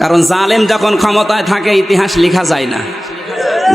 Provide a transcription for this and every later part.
কারণ জালেম যখন ক্ষমতায় থাকে, ইতিহাস লেখা যায় না।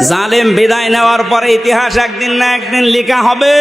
জালেম বিদায় নেওয়ার পরে ইতিহাস একদিন না একদিন লেখা হবে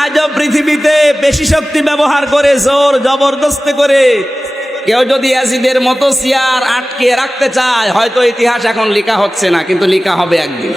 আজও পৃথিবীতে বেশি শক্তি ব্যবহার করে, জোর জবরদস্তি করে কেউ যদি অ্যাসিডের মতো চেয়ার আটকে রাখতে চায়, হয়তো ইতিহাস এখন লেখা হচ্ছে না, কিন্তু লেখা হবে একদিন।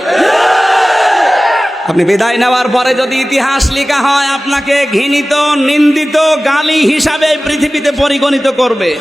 আপনি বিদায় নেওয়ার পরে যদি ইতিহাস লেখা হয়, আপনাকে ঘৃণিত, নিন্দিত গালি হিসাবে পৃথিবীতে পরিগণিত করবে।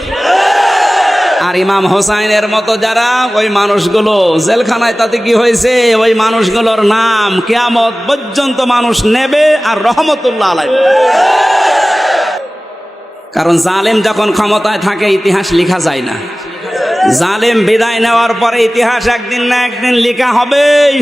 আর ইমাম হোসাইনের মতো যারা, ওই মানুষগুলো জেলখানায়, তাতে কি হয়েছে? ওই মানুষগুলোর নাম কেয়ামত পর্যন্ত মানুষ নেবে আর রহমতুল্লাহ আলাই কারণ জালেম যখন ক্ষমতায় থাকে, ইতিহাস লেখা যায় না। জালেম বিদায় নেওয়ার পরে ইতিহাস একদিন না একদিন লেখা হবেই।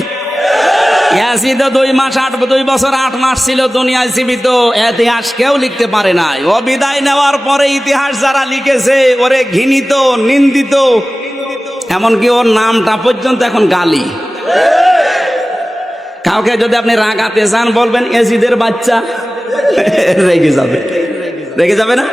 ইয়াসিদ দুই মাস আট, দুই বছর আট মাস ছিল দুনিয়ায় জীবিত। ইতিহাস কেউ লিখতে পারে নাই। ও বিদায় নেওয়ার পরে ইতিহাস যারা লিখেছে, ওরে ঘৃণিত, নিন্দিত। এমনকি ওর নামটা পর্যন্ত এখন গালি। কাউকে যদি আপনি রাগাতে চান, বলবেন, এজিদের বাচ্চা। রেগে যাবে। রেগে যাবে না?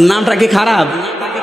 নামটা কি খারাপ?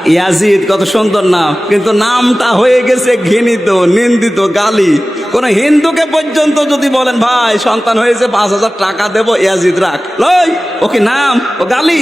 ইয়াজিদ কত সুন্দর নাম। কিন্তু নামটা হয়ে গেছে ঘৃণিত, নিন্দিত, গালি। কোন হিন্দুকে পর্যন্ত যদি বলেন, ভাই, সন্তান হয়েছে, পাঁচ হাজার টাকা দেবো, ইয়াজিদ রাখ। লই, ও কি নাম? ও গালি?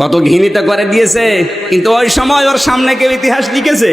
কত ঘৃণিত করে দিয়েছে। কিন্তু ওই সময় ওর সামনে কেউ ইতিহাস লিখেছে।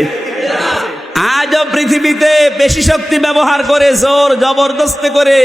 আজও পৃথিবীতে বেশি শক্তি ব্যবহার করে, জোর জবরদস্তি করে।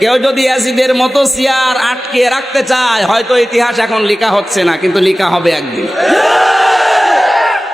কেউ যদি অ্যাসিডের মতো চেয়ার আটকে রাখতে চায়, হয়তো ইতিহাস এখন লেখা হচ্ছে না, কিন্তু লেখা হবে একদিন।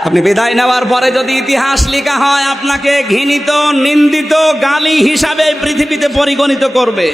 আপনি বিদায় নেওয়ার পরে যদি ইতিহাস লেখা হয়, আপনাকে ঘৃণিত, নিন্দিত গালি হিসাবে পৃথিবীতে পরিগণিত করবে।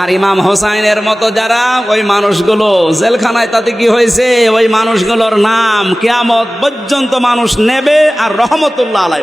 আর ইমাম হোসাইনের মতো যারা, ওই মানুষগুলো জেলখানায়, তাতে কি হয়েছে? ওই মানুষগুলোর নাম কেয়ামত পর্যন্ত মানুষ নেবে আর রহমতুল্লাহ আলাই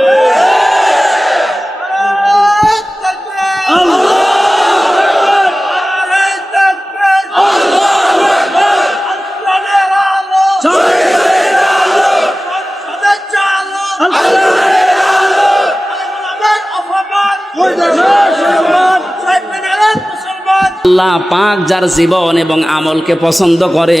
আল্লাহ পাক যার জীবন এবং আমলকে পছন্দ করে,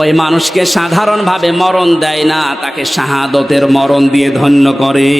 ওই মানুষকে সাধারণভাবে মরণ দেয় না, তাকে শাহাদতের মরণ দিয়ে ধন্য করে।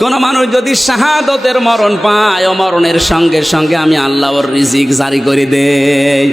কোন মানুষ যদি শাহাদতের মরণ পায়, ও মরণের সঙ্গে সঙ্গে আমি আল্লাহর রিজিক জারি করে দেই।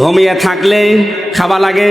ঘুমিয়ে থাকলে খাওয়া লাগে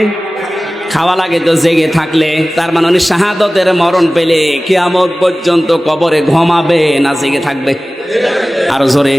খাওয়া লাগে তো জেগে থাকলে, তার মানে উনি শাহাদতের মরণ পেলে কেয়ামত পর্যন্ত কবরে ঘুমাবে না জেগে থাকবে। আরও জোরে।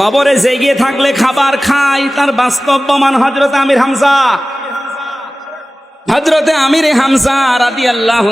কবরে জেগে থাকলে খাবার খাই তার বাস্তব প্রমাণ হজরত আমির হামজা। হজরতে আমির হামজা আল্লাহ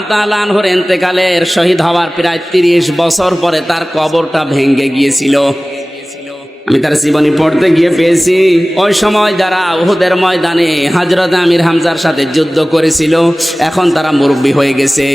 শহীদ হওয়ার প্রায় তিরিশ বছর পরে তার কবরটা ভেঙ্গে গিয়েছিল। আমি তার জীবনী পড়তে গিয়ে পেয়েছি। ওই সময় যারা উহুদের ময়দানে হাজরত আমির হামজার সাথে যুদ্ধ করেছিল, এখন তারা মুরব্বী হয়ে গেছে।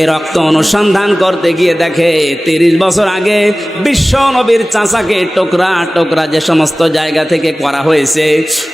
এই রক্ত অনুসন্ধান করতে গিয়ে দেখে তিরিশ বছর আগে বিশ্ব নবীর চাচাকে টোকরা টোকরা যে সমস্ত জায়গা থেকে করা হয়েছে,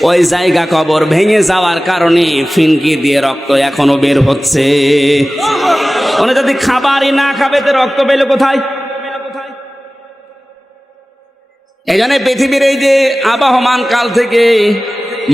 ওই জায়গা কবর ভেঙে যাওয়ার কারণে ফিনকি দিয়ে রক্ত এখনও বের হচ্ছে। ওনে যদি খাবারই না খাবে, তো রক্ত পেলে কোথায়? এই জন্য পৃথিবীর এই যে আবহমান কাল থেকে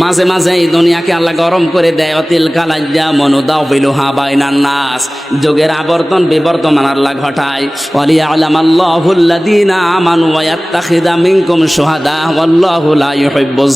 মাঝে মাঝে এই দুনিয়াকে আল্লাহ গরম করে দেয়। অতিল কালাজ্জা মনোদাও বিলু হা বাইনান নাস। যুগের আবর্তন বিবর্তমান আল্লাহ ঘটায়। ওয়ালিয়া আলাম আল্লাহুল্লাযীনা আমানু ওয়া ইয়াত্তাখিযা মিনকুম শুহাদা ওয়াল্লাহু লা ইউহিব্বুজ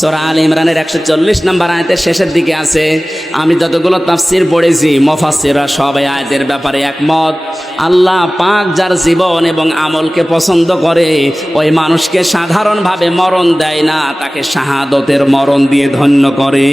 সূরা আল ইমরানের 140 নম্বর আয়াতের শেষের দিকে আছে, আমি যতগুলো তাফসীর পড়েছি, মুফাসসিররা সবাই আয়াতের ব্যাপারে একমত। আল্লাহ পাক যার জীবন এবং আমলকে পছন্দ করে, ওই মানুষকে সাধারণভাবে মরণ দেয় না, তাকে শাহাদতের মরণ দিয়ে ধন্য করে।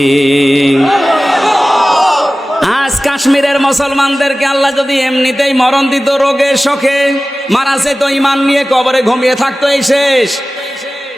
আজ কাশ্মীরের মুসলমানদেরকে আল্লাহ যদি এমনিতেই মরণ দিত রোগে শোকে, মারা যেত ইমান নিয়ে কবরে ঘুমিয়ে থাকতো, এই শেষ।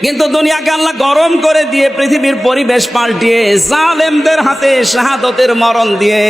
কিন্তু দুনিয়াকে আল্লাহ গরম করে দিয়ে পৃথিবীর পরিবেশ পাল্টিয়ে জালেমদের হাতে শাহাদতের মরণ দিয়ে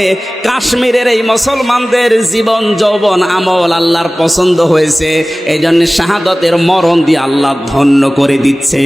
কাশ্মীরের এই মুসলমানদের জীবন, যৌবন, আমল আল্লাহর পছন্দ হয়েছে। এই জন্য শাহাদতের মরণ দিয়ে আল্লাহ ধন্য করে দিচ্ছে।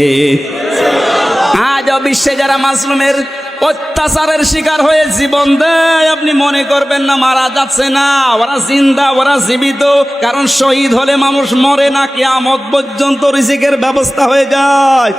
আজ বিশ্বে যারা মাসলুমের অত্যাচারের শিকার হয়ে জীবন দেয়, আপনি মনে করবেন না, মারা যাচ্ছে না। ওরা জিন্দা, ওরা জীবিত, কারণ শহীদ হলে মানুষ মরে না, কেয়ামত পর্যন্ত রিজিকের ব্যবস্থা হয়ে যায়।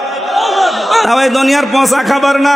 তাহলে দুনিয়ার পচা খাবার না।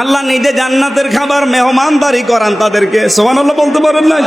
আল্লাহ নিজে জান্নাতের খাবার মেহমানদারি করান তাদেরকে। সোহান আল্লাহ বলতে পারেন না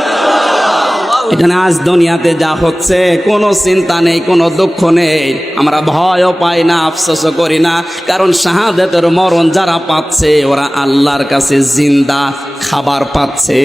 এখানে আজ দুনিয়াতে যা হচ্ছে, কোনো চিন্তা নেই, কোনো দুঃখ নেই। আমরা ভয়ও পাই না, আফসোসও করি না। কারণ শাহাদাতের মরণ যারা পাচ্ছে, ওরা আল্লাহর কাছে জিন্দা খাবার পাচ্ছে।